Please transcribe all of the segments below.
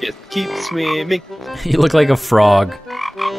Just keep swimming. You look like a frog.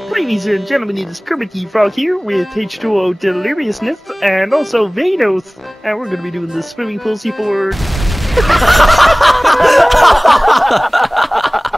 Ladies and gentlemen, it is Kermit the Frog here with H2O Deliriousness and also Vanoss. And we're going to be doing the swimming pool seaboard.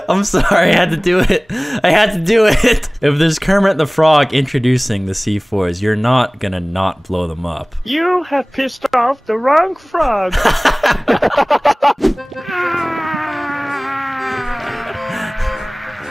I'm sorry, I had to do it. I had to do it. If there's Kermit the Frog introducing the C4s, you're not gonna not blow them up. You have pissed off the wrong frog.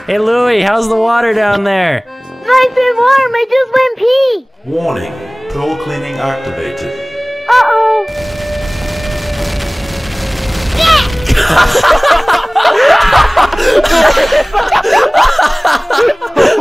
Hey Lui, how's the water down there? Nice and warm, I just went pee. Warning, pool cleaning activated. Uh-oh.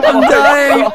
I'm dying.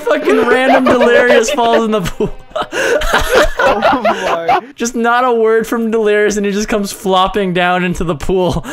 Fucking random delirious falls in the pool. Oh my. Just not a word from delirious, and he just comes flopping down into the pool. Welcome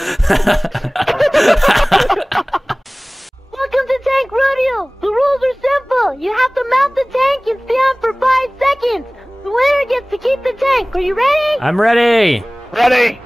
to Tank Rodeo. The rules are simple. You have to mount the tank and stay on for five seconds. The winner gets to keep the tank. Are you ready? I'm ready. Ready?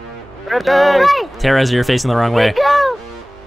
Ready? Right. Tara, you're facing the wrong way. Go.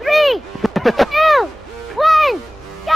Three, two, one, go.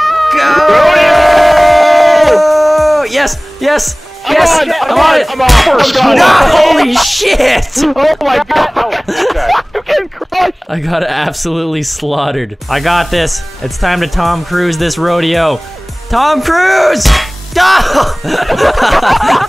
Oh! Yes, yes, yes. on, I'm I'm on on, it. I'm on. First No, holy shit! Oh my god! you getting crushed! I got absolutely slaughtered. I got this. It's time to Tom Cruise this rodeo. Tom Cruise! Go!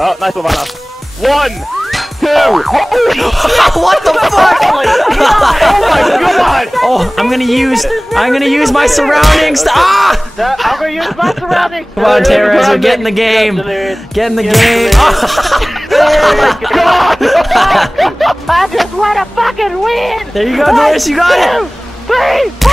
Oh, nice one, Vanoss. One, two. Holy what the fuck? Oh my god! Oh, I'm gonna use I'm gonna use my surroundings. To, ah! I'm gonna use my surroundings. Come on, Terez, get in the game. Get in the game. I just want to fucking win. There you go, Doris. You got it. Three,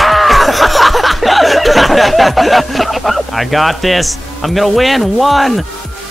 I got this. I'm gonna win. One,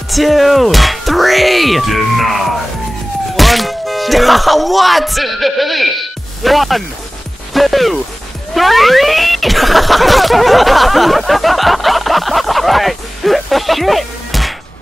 two, three. Denied. what? One, two, three. Alright. Shit.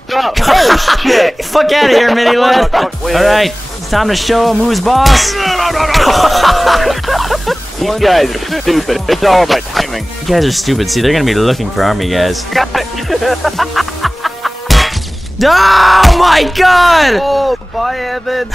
Oh, oh shit. Fuck out of here, Mini Ladd. All right, it's time to show him who's boss. You guys are stupid. It's all about timing. You guys are stupid. See, they're gonna be looking for army guys. Oh my god! Oh, bye, Evan.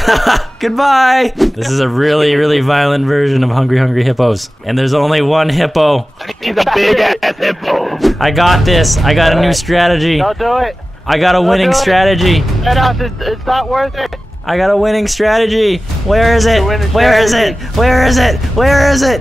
Goodbye! This is a really, really violent version of Hungry Hungry Hippos. And there's only one hippo. He's a big ass hippo. I got this. I got a new strategy. Don't do it. I got a winning do it. strategy. Thanos, it's, it's not worth it. I got a winning strategy. Where is it? Where is it? Where is it? Where is it?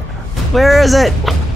Where is it?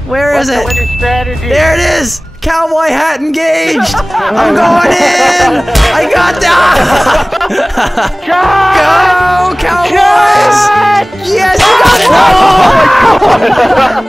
Where is What's the it? winning strategy? There it is! Cowboy hat engaged! I'm going in! I got that! Go, Cowboys! Yes, you got it!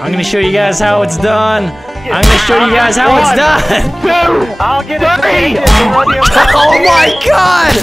I'm gonna show you guys how it's done. I'm gonna show you guys how it's done. Two. I'll get. Three. Oh my god!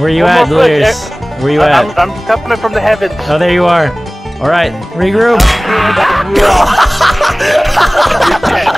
Where you at, more click. Where you I'm, at? I'm coming from the heavens. Oh, there you are. All right, regroup.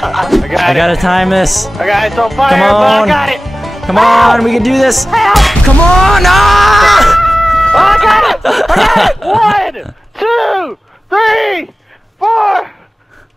I, got I gotta time this. I got it so far. Come on. I got it. Come on, we can do this. Come on. Ah! Oh, I got it. I got it. One, two, three, four,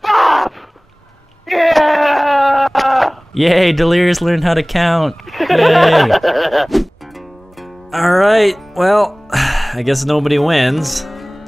five. Yeah. Yay, Delirious learned how to count. Yay. All right. Well, I guess nobody wins.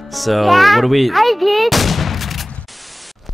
So yeah, what do we? I did.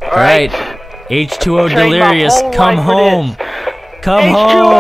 All right. H2O Delirious, come home. Come H2O! home.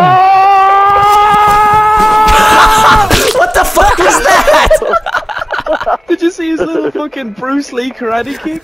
what the fuck was that? Did you see his little fucking Bruce Lee karate kick?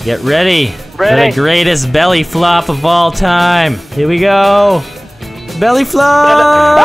Get ready, ready for the greatest belly flop of all time. Here we go. Belly flop!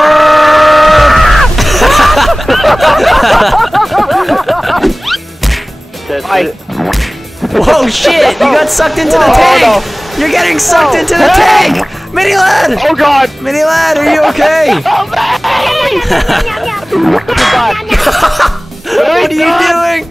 I. Whoa, shit! You got sucked into the Whoa, tank! You're getting sucked No. into the Hey! tank! Mini Ladd! oh God. Mini Ladd, are you okay? Oh, what are you doing?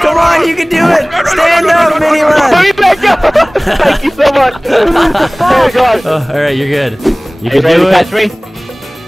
Come on, you can do it! Stand up, mini Let lad! me back up. Thank you so much. oh God. Oh, alright, you're good. You You can ready do to catch it. me?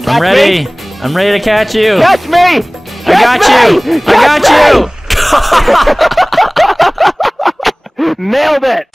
I'm ready. me? I'm ready to catch you. Catch me! I got you. I got you. Nailed it!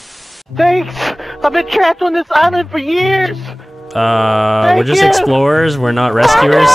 Thanks! I've been trapped on this island for years! Uh, we're just you. explorers. We're not rescuers.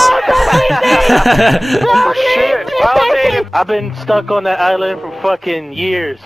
Oh, shit! I've been stuck on that island for fucking years.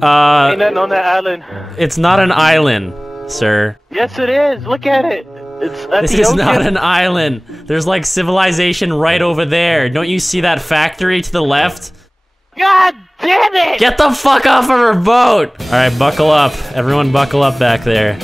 Uh, Ain't nothing on that island. it's not an island, sir. Yes, it is. Look at it. It's at This the is ocean. not an island. There's like civilization right over there. Don't you see that factory to the left? God damn it! Get the fuck off of her boat! Alright, buckle up. Everyone buckle up back there.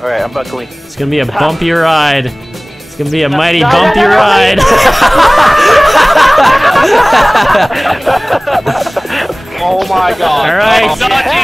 All right, I'm buckling. It's gonna be a bumpy ride. It's gonna be a mighty no, no, bumpy no, no. ride. Oh my god. Alright,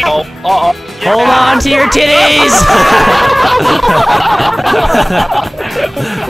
Uh-oh. hold on to your titties!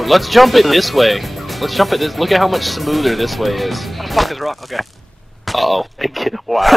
Let's jump it this way. Let's jump it this. Look at how much smoother this way is. What the fuck is wrong? Okay. Uh oh. wow.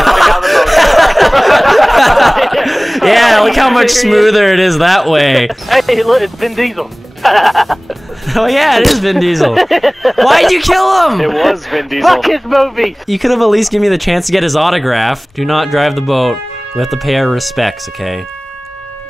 yeah, look how much smoother it is that way. hey, look, it's Vin Diesel. Oh yeah, it is Vin Diesel. Why'd you kill him? It was Vin Diesel. Fuck his movies. You could have at least given me the chance to get his autograph. Do not drive the boat. We have to pay our respects, okay?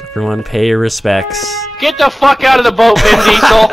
Everyone pay your respects. Get the fuck out of the boat, Vin Diesel.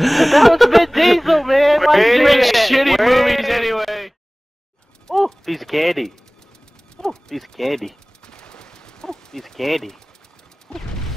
That was Vin Diesel, man. Why Wait you a do minute. that? Shitty Wait. movies anyway. Piece of candy. Oh, piece of candy. Oh, piece of candy.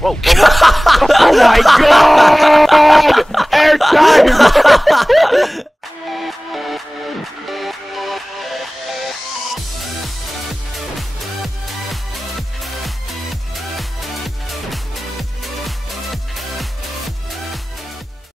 Whoa, whoa, whoa. Oh my god! Airtime!